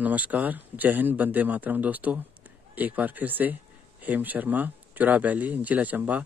नमस्कार, जय हिंद बंदे मातरम दोस्तों एक बार फिर से हेम शर्मा, चुरा वैली, जिला चंबा,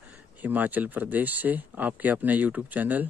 हिमाचल प्रदेश से आपके अपने यूट्यूब चैनल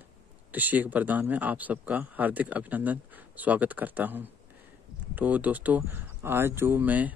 कृषि एक वरदान में आप सबका हार्दिक अभिनंदन, स्वागत करता हूँ। तो दोस्तों, आज जो मैं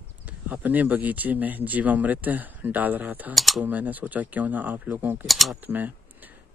अपने बगीचे में जीवामृत डाल रहा था तो मैंने सोचा क्यों ना आप लोगों के साथ मैं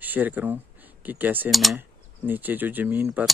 शेयर करूँ कि कैसे मैं नीचे जो ज़मीन पर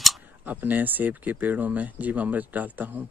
अपने सेब के पेड़ों में जीवामृत डालता हूँ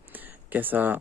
कैसा,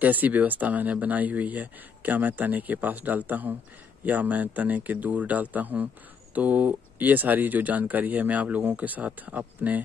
कैसी व्यवस्था मैंने बनाई हुई है, क्या मैं तने के पास डालता हूँ, या मैं तने के दूर डालता हूँ तो ये सारी जो जानकारी है मैं आप लोगों के साथ, अपने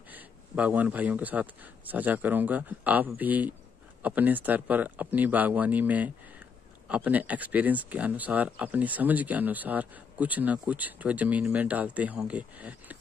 बागवान भाइयों के साथ साझा करूँगा। आप भी अपने स्तर पर, अपनी बागवानी में, अपने एक्सपीरियंस के अनुसार, अपनी समझ के अनुसार कुछ न कुछ जो ज़मीन में डालते होंगे।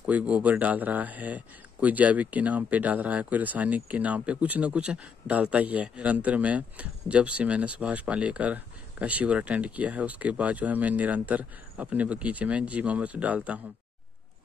कोई गोबर डाल रहा है कोई जैविक के नाम पे डाल रहा है, कोई रासायनिक के नाम पे, कुछ न कुछ डालता ही है। निरंतर में जब से मैंने सुभाष पालेकर का शिविर अटेंड किया है, उसके बाद जो है मैं निरंतर अपने बगीचे में जीवामृत डालता हूँ।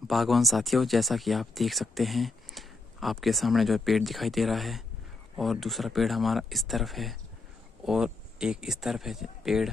बागवान साथियों, जैसा कि आप देख सकते हैं, आपके सामने जो पेड़ दिखाई दे रहा है और दूसरा पेड़ हमारा इस तरफ़ है और एक इस तरफ़ है पेड़।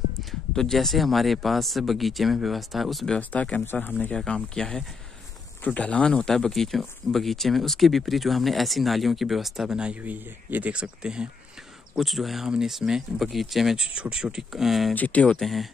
तो जैसे हमारे पास बगीचे में व्यवस्था है, उस व्यवस्था के अनुसार हमने क्या काम किया है जो ढलान होता है बगीचे बगीचे में। उसके विपरीत जो हमने ऐसी नालियों की व्यवस्था बनाई हुई है ये देख सकते हैं। कुछ जो है हमने इसमें बगीचे में छोटी छोटी चिट्टे होते हैं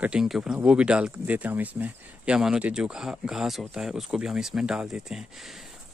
कटिंग के ऊपर वो भी डाल देते हैं हम इसमें। या मानो जो घा, घास होता है उसको भी हम इसमें डाल देते हैं।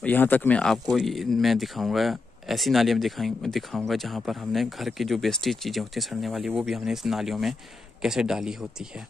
यहाँ तक मैं आपको मैं दिखाऊँगा ऐसी नालियाँ दिखाई दिखाऊँगा जहाँ पर हमने घर की जो बेस्टेज चीज़ें होती हैं सड़ने वाली वो भी हमने इस नालियों में कैसे डाली होती है।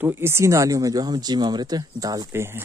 तो इसी नालियों में जो हम जीवामृत डालते हैं।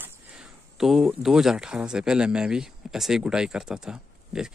तो 2018 से पहले मैं भी ऐसे ही गुडाई करता था।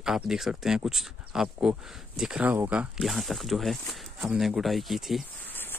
आप देख सकते हैं, कुछ आपको दिख रहा होगा, यहाँ तक जो है हमने गुडाई की थी,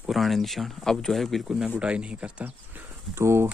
पुराने निशान। अब जो है बिल्कुल मैं गुडाई नहीं करता। तो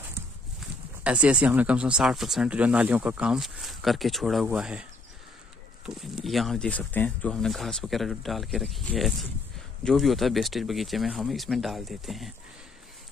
ऐसे ऐसे हमने कम से कम साठ परसेंट जो नालियों का काम करके छोड़ा हुआ है। तो यहाँ देख सकते हैं, जो हमने घास वगैरह डाल के रखी है ऐसी, जो भी होता है बेस्टेज बगीचे में हम इसमें डाल देते हैं।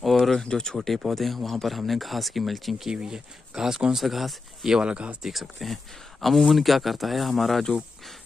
और जो छोटे पौधे हैं, वहाँ पर हमने घास की मल्चिंग की हुई है। घास कौन सा घास? ये वाला घास देख सकते हैं। अमूमन क्या करता है? हमारा जो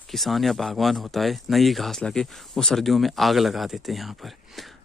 किसान या बागवान होता है, नई घास लगे वो सर्दियों में आग लगा देते हैं यहाँ पर,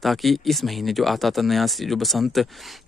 ताकि इस महीने जो आता था नया जो बसंत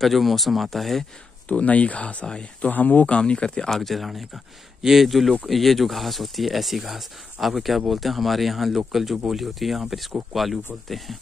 का जो मौसम आता है तो नई घास आए। तो हम वो काम नहीं करते आग जलाने का। ये जो लोग ये जो घास होती है, ऐसी घास, आपको क्या बोलते हैं? हमारे यहाँ लोकल जो बोली होती है, यहाँ पर इसको क्वालू बोलते हैं।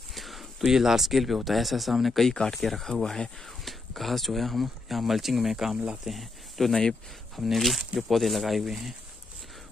तो ये लार्ज स्केल पे होता है। ऐसा ऐसा हमने कई काट के रखा हुआ है। घास जो है, हम यहाँ मल्चिंग में काम लाते हैं। जो नए हमने भी जो पौधे लगाए हुए हैं।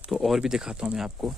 तो और भी दिखाता हूँ मैं आपको।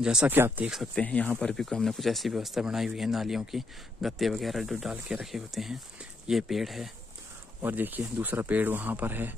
जैसा कि आप देख सकते हैं, यहाँ पर भी हमने कुछ ऐसी व्यवस्था बनाई हुई है। नालियों की गत्ते वगैरह जो डाल के रखे होते हैं। ये पेड़ है। और देखिए, दूसरा पेड़ वहाँ पर है।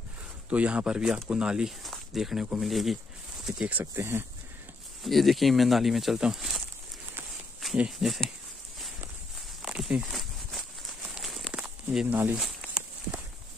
तो यहाँ पर भी आपको नाली देखने को मिलेगी। ये देख सकते हैं। ये देखिए, मैं नाली में चलता हूँ। ये, जैसे कितनी ये नाली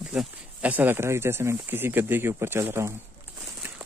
मतलब ऐसा लग रहा है कि जैसे मैं किसी गद्दे के ऊपर चल रहा हूँ।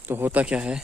तो होता क्या है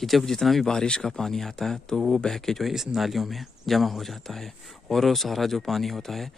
कि जब जितना भी बारिश का पानी आता है तो वो बह के जो है इस नालियों में जमा हो जाता है और वो सारा जो पानी होता है,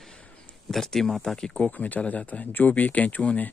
धरती माता की कोख में चला जाता है। जो भी कैंचुओं ने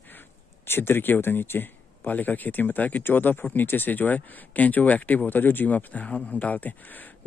छिद्र किए होते नीचे पालिका खेती में बताया कि चौदह फुट नीचे से जो है कैंचो वो एक्टिव होता है, जो जीवा हम डालते हैं।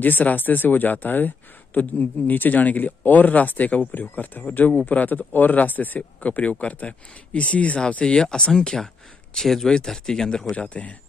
जिस रास्ते से वो जाता है तो नीचे जाने के लिए और रास्ते का वो प्रयोग करता है। और जब ऊपर आता है तो और रास्ते से का प्रयोग करता है। इसी हिसाब से यह असंख्य छेद जो है इस धरती के अंदर हो जाते हैं।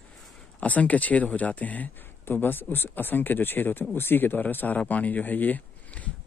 असंख्य छेद हो जाते हैं तो बस उस असंख्य जो छेद होते हैं, उसी के द्वारा सारा पानी जो है ये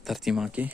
धरती माँ के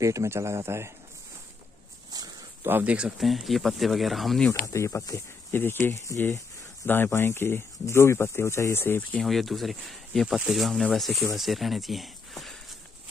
पेट में चला जाता है। तो आप देख सकते हैं, ये पत्ते वगैरह, हम नहीं उठाते ये पत्ते। ये देखिए, ये दाएँ बाएँ के जो भी पत्ते हो, चाहे ये सेब के हो या दूसरे, ये पत्ते जो हमने वैसे के वैसे रहने दिए हैं।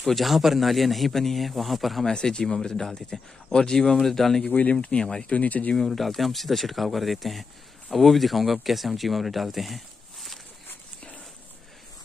तो जहाँ पर नालियाँ नहीं बनी है, वहाँ पर हम ऐसे जीवामृत डाल देते हैं। और जीवामृत डालने की कोई लिमिट नहीं हमारी। जो नीचे जीवामृत डालते हैं, हम सीधा छिड़काव कर देते हैं। अब वो भी दिखाऊँगा अब कैसे हम जीवामृत डालते हैं।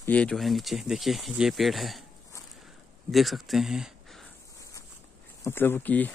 ये जो है नीचे, देखिए, ये पेड़ है। देख सकते हैं मतलब कि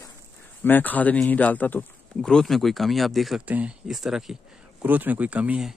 मैं खाद नहीं डालता तो ग्रोथ में कोई कमी आप देख सकते हैं इस तरह की ग्रोथ में कोई कमी है।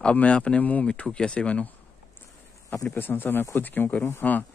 अब मैं अपने मुँह मिठू कैसे बनूं। अपनी प्रशंसा मैं खुद क्यों करूँ? हाँ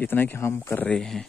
इतना कि हम कर रहे हैं।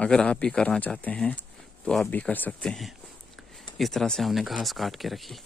अगर आप भी करना चाहते हैं तो आप भी कर सकते हैं। इस तरह से हमने घास काट के रखी।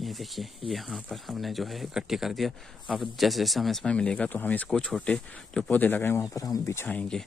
ये देखिए यहाँ पर हमने जो है इकट्ठी कर दिया। अब जैसे जैसे हमें समय मिलेगा तो हम इसको छोटे जो पौधे लगाए, वहाँ पर हम बिछाएँगे।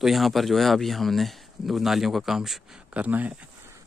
तो यहाँ पर जो है अभी हमने नालियों का काम करना है।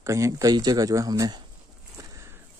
कहीं, कई जगह जो है हमने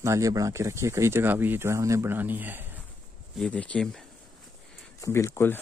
नालियाँ बना के रखी है। कई जगह अभी जो है हमने बनानी है। ये देखिए, बिल्कुल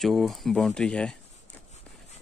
जो बाउंड्री है,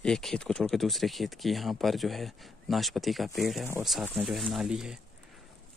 एक खेत को छोड़कर दूसरे खेत की यहाँ पर जो है नाशपति का पेड़ है और साथ में जो है नाली है।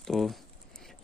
तो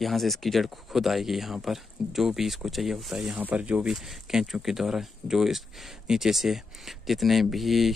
यहाँ से इसकी जड़ खुद आएगी यहाँ पर। जो भी इसको चाहिए होता है यहाँ पर, जो भी कैंचों के द्वारा, जो इस नीचे से जितने भी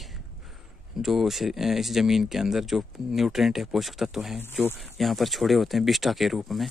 जो इस ज़मीन के अंदर जो न्यूट्रेंट है, पोषक तत्व हैं, जो यहाँ पर छोड़े होते हैं बिष्टा के रूप में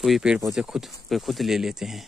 तो ये पेड़ पौधे खुद पे खुद ले लेते हैं।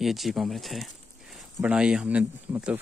ये जीवामृत है। बनाई हमने मतलब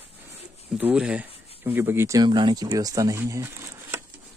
दूर है, क्योंकि बगीचे में बनाने की व्यवस्था नहीं है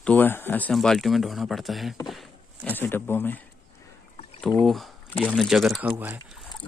तो ऐसे हम बाल्टियों में ढोना पड़ता है, ऐसे डब्बों में। तो ये हमने जग रखा हुआ है,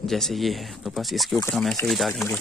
जैसे ये है। तो बस इसके ऊपर हम ऐसे ही डालेंगे।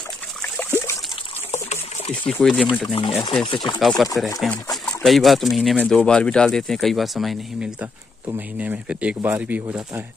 इसकी कोई लिमिट नहीं है, ऐसे ऐसे छिड़काव करते रहते हैं हम। कई बार तो महीने में दो बार भी डाल देते हैं, कई बार समय नहीं मिलता तो महीने में फिर एक बार भी हो जाता है।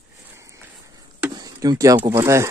क्योंकि आपको पता है,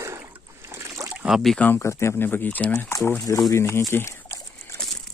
आप भी काम करते हैं अपने बगीचे में तो ज़रूरी नहीं कि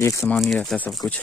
एक समान ही रहता है सब कुछ।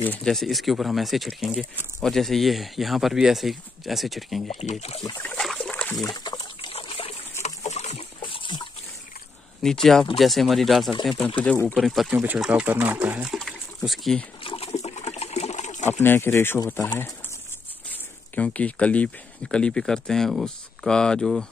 ये जैसे इसके ऊपर हम ऐसे छिड़केंगे और जैसे ये है, यहाँ पर भी ऐसे ऐसे छिड़केंगे। ये देखिए, ये। नीचे आप जैसे मरी डाल सकते हैं, परंतु जब ऊपर पत्तियों पे छिड़काव करना होता है, उसकी अपने एक रेशो होता है, क्योंकि कली कली पे करते हैं, उसका जो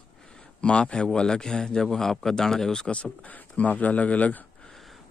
माप है वो अलग है। जब आपका दाना है, उसका सब माप अलग अलग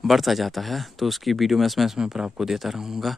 बढ़ता जाता है तो उसकी वीडियो मैं इसमें इसमें पर आपको देता रहूँगा।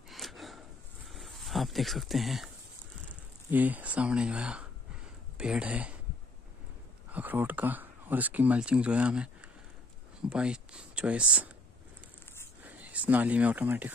आप देख सकते हैं, ये सामने जो है, पेड़ है, अखरोट का, और इसकी मल्चिंग जो है हमें बाई चॉइस इस नाली में ऑटोमेटिक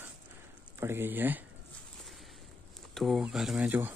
पड़ गई है। तो घर में जो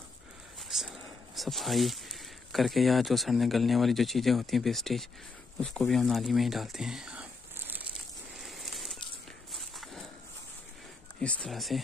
सफ़ाई करके या जो सड़ने, गलने वाली जो चीज़ें होती हैं वेस्टेज उसको भी हम नाली में ही डालते हैं। इस तरह से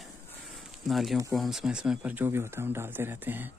नालियों को हम समय समय पर जो भी होता है हम डालते रहते हैं।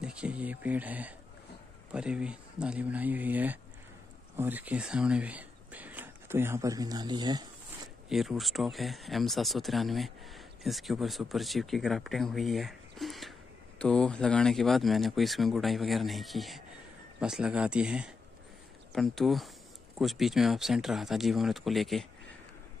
देखिए, ये पेड़ है, परे भी नाली बनाई हुई है और इसके सामने भी तो यहाँ पर भी नाली है। ये रूट स्टॉक है एम सात सौ तिरानवे। इसके ऊपर सुपर चीप की ग्राफ्टिंग हुई है। तो लगाने के बाद मैंने कोई इसमें गुड़ाई वगैरह नहीं की है। बस लगा दी है। परंतु कुछ बीच में एबसेंट रहा था जीवामृत को लेके।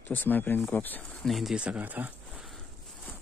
तो समय पर इनको अब नहीं दे सका था।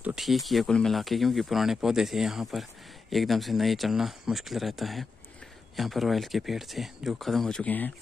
तो ठीक ही है कुल मिला के, क्योंकि पुराने पौधे थे, यहाँ पर एकदम से नए चलना मुश्किल रहता है। यहाँ पर रॉयल के पेड़ थे, जो ख़त्म हो चुके हैं।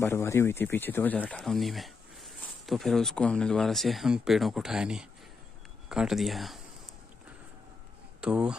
बर्बादी हुई थी पीछे दो हज़ार अठारह उन्नीस में। तो फिर उसको हमने दोबारा से उन पेड़ों को उठाया नहीं, काट दिया तो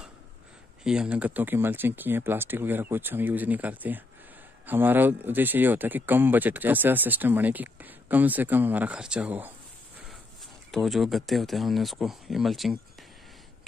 ये हमने गत्तों की मल्चिंग की है, प्लास्टिक वगैरह कुछ हम यूज़ नहीं करते। हैं हमारा उद्देश्य ये होता है कि कम बजट ऐसा सिस्टम बने कि कम से कम हमारा खर्चा हो। तो जो गत्ते होते हैं, हमने उसको ये मल्चिंग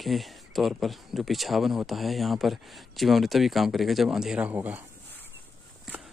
के तौर पर जो पिछावन होता है, यहाँ पर जीवामृत भी काम करेगा जब अंधेरा होगा।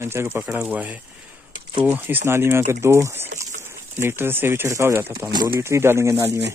जग पकड़ा हुआ है। तो इस नाली में अगर दो लीटर से भी छिड़काव हो जाता तो हम दो लीटर ही डालेंगे नाली में।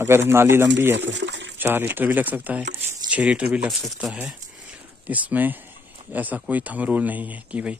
अगर नाली लंबी है तो चार लीटर भी लग सकता है छः लीटर भी लग सकता है। इसमें ऐसा कोई थम रूल नहीं है कि भाई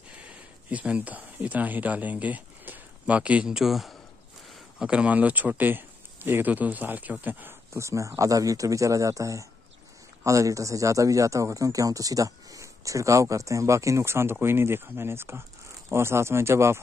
इसमें इतना ही डालेंगे। बाकी जो अगर मान लो छोटे एक दो दो साल के होते हैं तो उसमें आधा लीटर भी चला जाता है। आधा लीटर से ज़्यादा भी जाता होगा, क्योंकि हम तो सीधा छिड़काव करते हैं। बाकी नुकसान तो कोई नहीं देखा मैंने इसका। और साथ में जब आप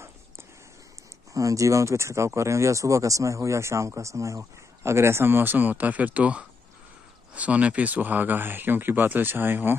जीवामृत का छिड़काव कर रहे हो, या सुबह का समय हो, या शाम का समय हो, अगर ऐसा मौसम होता है फिर तो सोने पे सुहागा है, क्योंकि बादल छाए हों।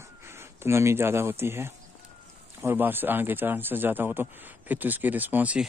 तो नमी ज़्यादा होती है और बारिश आने के चांसेस ज़्यादा हो तो फिर तो इसकी रिस्पॉन्स ही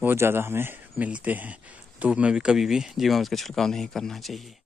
बहुत ज़्यादा हमें मिलते हैं। धूप में भी कभी भी जीवामृत का छिड़काव नहीं करना चाहिए।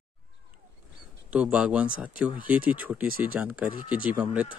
तो बागवान साथियों, ये थी छोटी सी जानकारी कि जीवामृत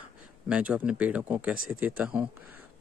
मैं जो अपने पेड़ों को कैसे देता हूँ।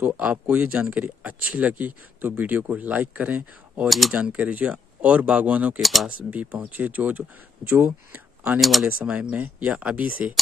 तो आपको ये जानकारी अच्छी लगी तो वीडियो को लाइक करें और ये जानकारी जो और बागवानों के पास भी पहुँचे, जो जो जो आने वाले समय में या अभी से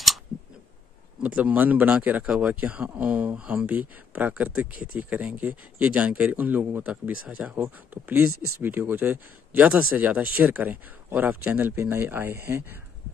मतलब मन बना के रखा हुआ कि हाँ ओ, हम भी प्राकृतिक खेती करेंगे। ये जानकारी उन लोगों तक भी साझा हो। तो प्लीज़ इस वीडियो को जो है ज़्यादा से ज़्यादा शेयर करें। और आप चैनल पे नए आए हैं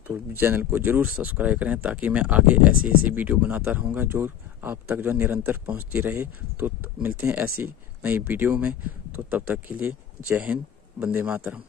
तो चैनल को ज़रूर सब्सक्राइब करें ताकि मैं आगे ऐसी ऐसी वीडियो बनाता रहूँगा जो आप तक जो निरंतर पहुँचती रहे। तो मिलते हैं ऐसी नई वीडियो में। तो तब तक के लिए जय हिंद वंदे मातरम।